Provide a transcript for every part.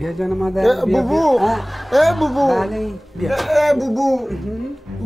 بیا جان مادر بیا، بوبو. اه. بوبو. بله بیا. اه بوبو.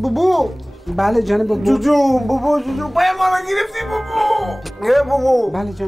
بوبو. بله جان بابا جوجو بوبو جوجو. پای ما رو گرفتی بوبو. اه بوبو. بله جان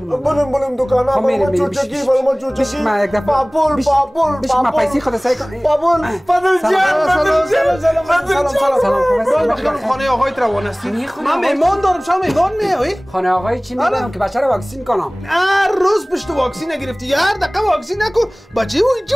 دکانه خب بریم میریم، میریم. چوچکی بریم بیش چوچکی. ما یک دفعه- پاپول پاپول بیش ما پاپول. پیسی خود سعی کن. پاپول سلام، جان. پدر جان سلام، سلام، سلام. سلام. باز بخیر خانه آقای روان هستی من میمان دارم شما میمان میایی خانه آقای چی آره. که بچه رو واکسین کنم. هر روز پشت واکسین نگرفتی. هر دقیقه واکسین نکن. بچه او چی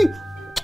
چی؟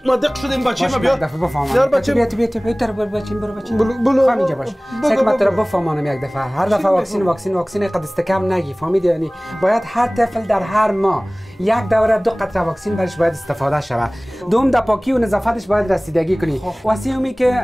ما دق شدیم بچه ما یک دفعه بفهمم. بیار بچه بچه بیا بیا بیا تو برو بچین برو بچین بلو-. خواهم اینجا باش. تو بگو. رو بفهمانم یک دفعه. هر دفعه واکسین واکسین واکسین قد استکم نگی فهمیدی یعنی؟ باید هر طفل در هر ماه یک دوره دو قطره واکسین برش باید استفاده شود. دوم در پاکی و نظافتش باید رسیدگی کنی. و سومی که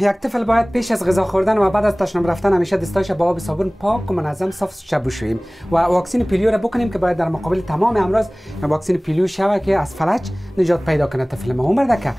یک طفل باید پیش از غذا خوردن و بعد از تشنم رفتن همیشه دستاش با آب صابون پاک و منظم صاف شب بشوییم و واکسین پیلیو را بکنیم که باید در مقابل تمام امراض واکسین پیلیو شود که از فلج نجات پیدا کنه طفل ما. عمر دکه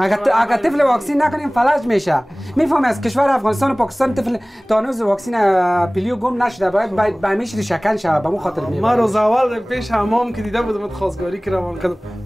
اگر اگر طفل واکسین نکنیم فلج میشه. می‌فهمی از کشور افغانستان و پاکستان طفل تا هنوز واکسین اه، پیلیو گم نشده. باید باید به همیشه شکن شود به مو خاطر ما می‌برم. روز اول پیش حمام که دیده بودم خواستگاری کردم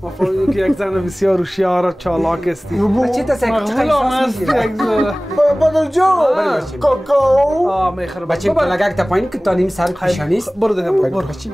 ما فهمیدیم که یک زن بسیار هوشیار و چالاک استی بچه تا مغزول هم احساس یک زن پدر جان بچه. کاکاو. آه می‌خرم. بچه پلگک تا پایین که تا نیم سر پیشانی است. برو دیدم برو بچه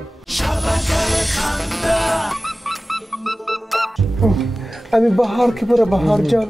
همین بهار که بره بهار جان.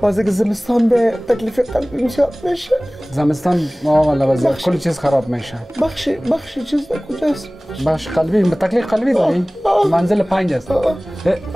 بازه که زمستان به تکلیف قلبی میشه میشه. زمستان ما والا وضع کل چیز خراب میشه. بخشی بخشی چیز در کجاست؟ باش قلبی به تکلیف قلبی داری؟ منزل پنج است.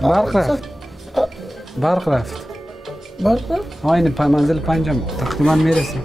برق رفت. برق رفت. برق آین پا منزل پنجم تقریبا می‌رسیم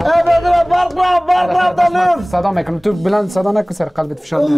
برق رفت برق رفت صدا می‌کنم. تو بلند صدا نکن سر قلبت فشار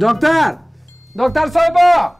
دکتر! دکتر صاحبا!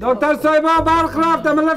دکتر صاحبا برق رفت عمل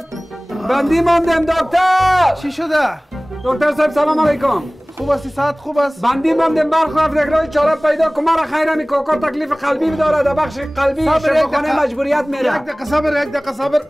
بندی ماندیم دکتر! چی شده؟ دکتر صاحب سلام علیکم. خوب استی ساعت خوب است؟ بندی ماندیم برق رفت یک راه چاره پیدا کن. مرا خیره می کاکا تکلیف قلبی داره در بخش قلبی یک شفاخانه. مجبوریت یک میره دقیقه صبر یک دقیقه صبر.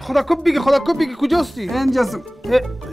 خدا کب بگی خدا کب بگی. کجاستی؟ اه،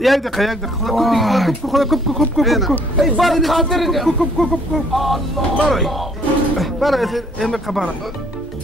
یک دقیقه یک دقیقه. خدا کب بگی خدا کب خدا کب کب کب کب ای برق خاطر کب کب کب کب کب برای. برای ام قبارا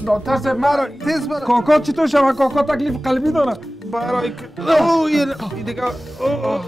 دکتر صاحب مرا تیز برای کاکا چطور شوه کاکا تکلیف قلبی داره برای اوه یه یه دیگه اوه اوه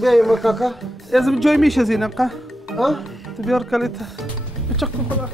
بیایم کاکا از جای میشه زینقه ها تو بیار کلیت بچک کن خدا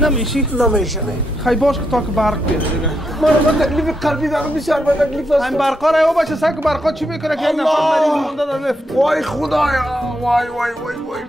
نمیشی نمیشه نه خی باش که تا که برق بیاد دیگه ما رو با تکلیف قلبی دارم بسیار با تکلیف این هست برقا را او باشه سگ برقا چی می‌کنه که یک نفر مریض مونده در لفت وای خدایا وای وای وای وای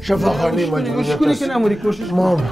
شفاخانه مشکلی مجبوریت که است نموری کوشش مام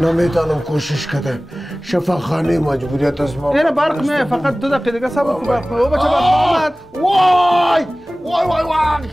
نمی‌تونم کوشش کردم شفاخانه مجبوریت است مام اینه برق میه فقط دو دقیقه دیگه صبر کن برق او بچه برق آمد وای! وای وای وای!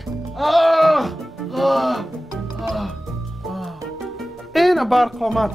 اینه برق آمد.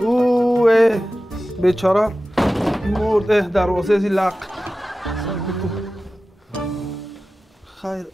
اوه بیچاره مرده دروازه زی لق. خیر.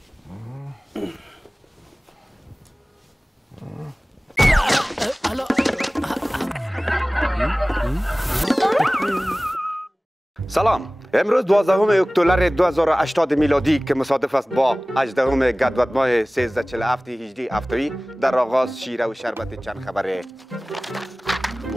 سلام. امروز 12 اکتبر 2080 میلادی که مصادف است با 18 گدوت ماه 1347 هجری هفتوی در آغاز شیره و شربت چند خبره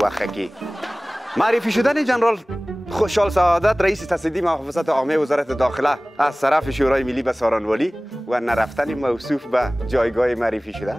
وخگی معرفی شدن جنرال خوشحال سعادت رئیس تصدیق محافظت عامه وزارت داخله از طرف شورای ملی به سارانوالی و نرفتن موصوف به جایگاه معرفی شده.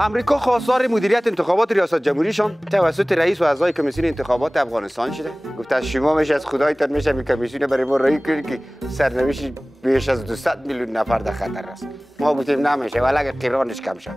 امریکا خواستار مدیریت انتخابات ریاست جمهوریشان توسط رئیس و اعضای کمیسیون انتخابات افغانستان شده. گفت از شما میشه از خدایتان میشه می کمیسیون برای ما رای کنید که سرنوشت بیش از 200 میلیون نفر در خطر است. ما گفتیم نمیشه ولی اگر قیرانش کم شد.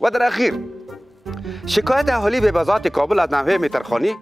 و در اخیر شکایت اهالی به وزارت کابل از نحوه میترخانی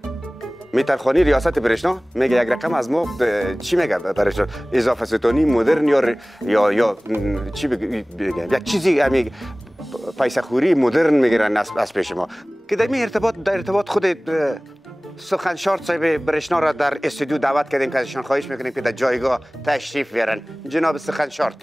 میترخانی ریاست برشنا میگه یک رقم از ما چی میگه برش اضافه ستانی مدرن یا یا یا چی بگ- بگم یک چیزی همین پیسه مدرن می‌گیرن از, پیش ما. که در ارتباط در ارتباط خود سخن شارت صاحب برشنا را در استودیو دعوت کردیم که ازشان خواهش می‌کنیم که در جایگاه تشریف بیارن. جناب سخن شارت.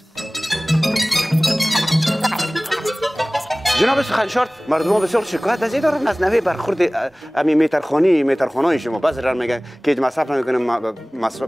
جناب سخنشار مردم بسیار شکایت از دارن. از نوی برخورد امی میترخانی میترخانای شما. بعضی را میگن که هیچ مصرف نمی‌کنه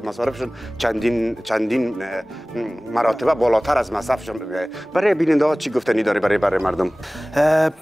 مصارفشون چندین چندین مراتبه بالاتر از مصرفشون. برای بیننده ها چی گفتنی داره برای برای مردم؟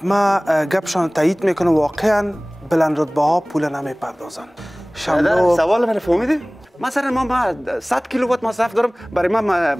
ما گپشان تایید می‌کنم واقعا بلند رتبه ها پول نمی‌پردازن. شمرو سوال من فهمیدی؟ مثلا ما ما 100 کیلووات مصرف دارم برای ما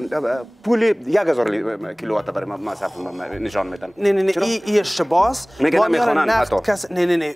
پول 1000 کیلووات برای ما مصرف ما نشان میدن نه نه نه چرا؟ ای ای اشتباس نقد حتی. کس نه نه نه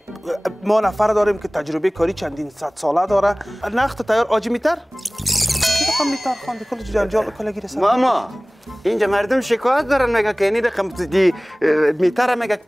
ما نفر داریم که تجربه کاری چندین صد ساله داره نقد تیار آجی میتر چی رقم میتر خواندی کل جنجال کل گیره سر ماما اینجا مردم شکایت دارن میگه که این رقم دی میتر میگه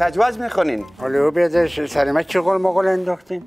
کجواز می‌خونین حالا بیادش سر چی قول مقول انداختین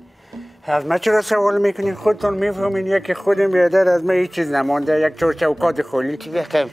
از من چرا سوال می‌کنین خودتون می‌فهمین یکی خودم بیادر از من هیچ چیز نمانده یک چور چوکات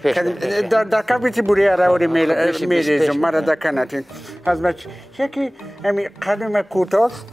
پیش در در کبیتی بوری پیش- میریزم. مرا دکنتین. از من یکی امی قدم کوتاست.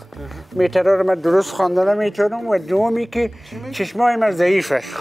میتره رو من درست خواندن می‌تونم و دومی که چشمای من ضعیف است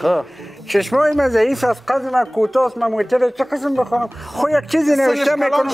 چشمای من ضعیف است قدم من کوتاست من میتره چه قسم بخونم خو یک چیزی نوشته می‌کنم.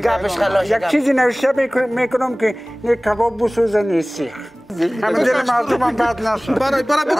گپش یک چیزی نوشته می‌کنم, که نه کباب بسوزه نیستی همه دل مردمم بد نشه برای برای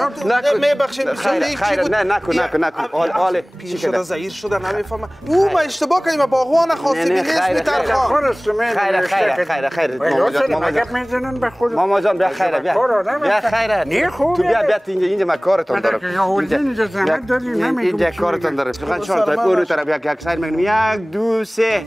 میبخشیم خیر خیر نه نکن نکن نکن. آل آل پیر شده زعیر شده نمی‌فهمه او ما اشتباه کردیم باغوان نه، نیست خیر، میتر خیر. خورست خیر خیر. خیر خیر ماما جان ماما جان. می‌زنن به خود ماما جان بیا خیره بیا بیا خیره نه خوب تو بیا بیا اینجا اینجا من کارتون دارم. اینجا. زحمت. دادی، نمیگم اینجا کارتون. دارم. فقط شان تو اون طرف یک یک سایر میگم یک دو سه.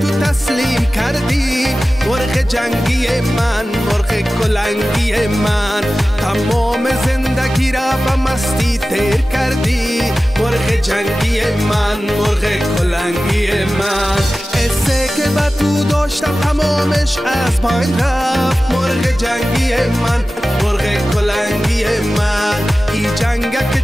تسلیم کردی؟ مرغ جنگی من مرغ کلنگی من. تمام زندگی را به مستی تیر کردی؟ مرغ جنگی من مرغ کلنگی من. قصه که به تو داشتم تمامش از پایین رفت. مرغ جنگی من مرغ کلنگی من. ای جنگ که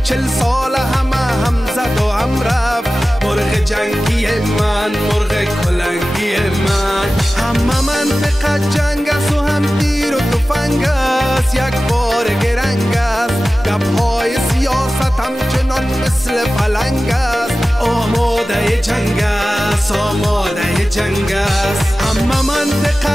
چل سال همه هم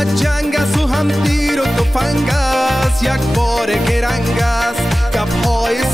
جنگ و هم تیر و تفنگ یک بار گرنگ است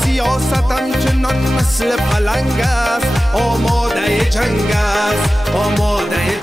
سیاست همچنان مثل پلنگ آماده جنگ آماده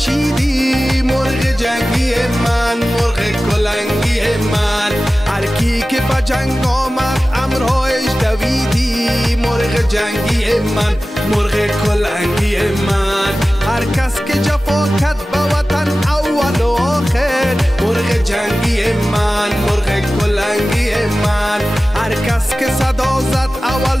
کشیدی مرغ جنگی من مرغ کلنگی من. هر کی که به جنگ آمد امرایش دویدی. مرغ جنگی من مرغ کلنگی من. هر کس که جفا کرد به وطن اول و آخر مرغ جنگی من مرغ کلنگی من. هر کس که صدا زد اول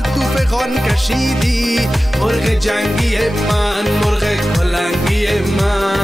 تو فغان کشیدی. مرغ جنگی من مرغ کلنگی من.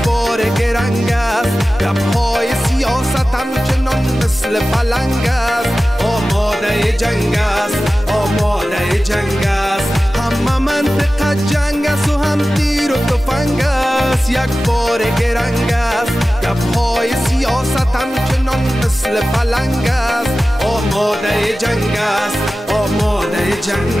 مثل پلنگ است آماده جنگ است آماده جنگ است. همه منطقه جنگ است و هم تیر و تفنگ است. یک بار گرنگ است گپ های سیاست همچنان مثل پلنگ است. آماده جنگ است آماده جنگ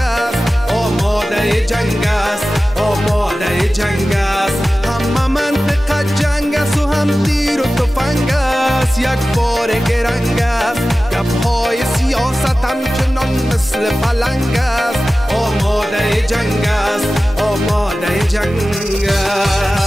است. آماده جنگ است. آماده جنگ است. همه منطقه جنگ است و هم تیر و تفنگ است. یک بار رنگ است. گپهای سیاست همچنان مثل پلنگ است. آماده جنگ است. آماده جنگ است.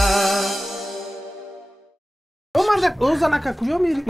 او زنک کجا میری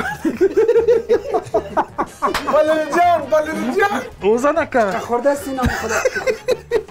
بالرجان بالرجان او زنک خورده سینم خدا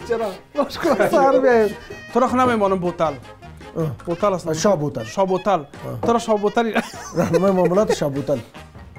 چرا باش کن سر بیاید تو را خو نمیمانم بوتل بوتل است شاه بوتل شاه بوتل تو را شاه بوتل راهنمای معاملات شاه بوتل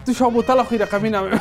تو شاه بوتل خو رقمی نمی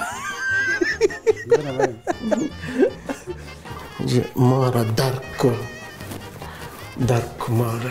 ما را درک کن درک ما را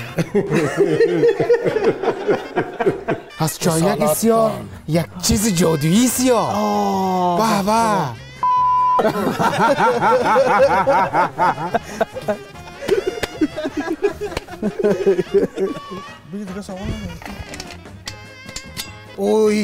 از چایک سیاه یک چیز جادویی سیاه به به.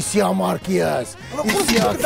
سیاه مارکی است؟ این سیاه.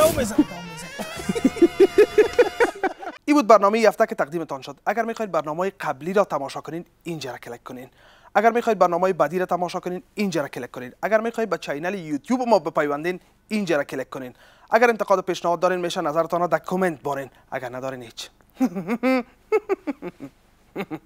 این بود برنامه این هفته که تقدیمتان شد. اگر می‌خواید برنامه قبلی را تماشا کنین اینجا را کلیک کنین. اگر می‌خواید برنامه بعدی را تماشا کنین اینجا را کلیک کنین. اگر می‌خواید به channel یوتیوب ما بپیوندین اینجا را کلیک کنین. اگر انتقاد و پیشنهاد دارین میشه نظرتان را در کامنت بارین. اگر ندارین هیچ.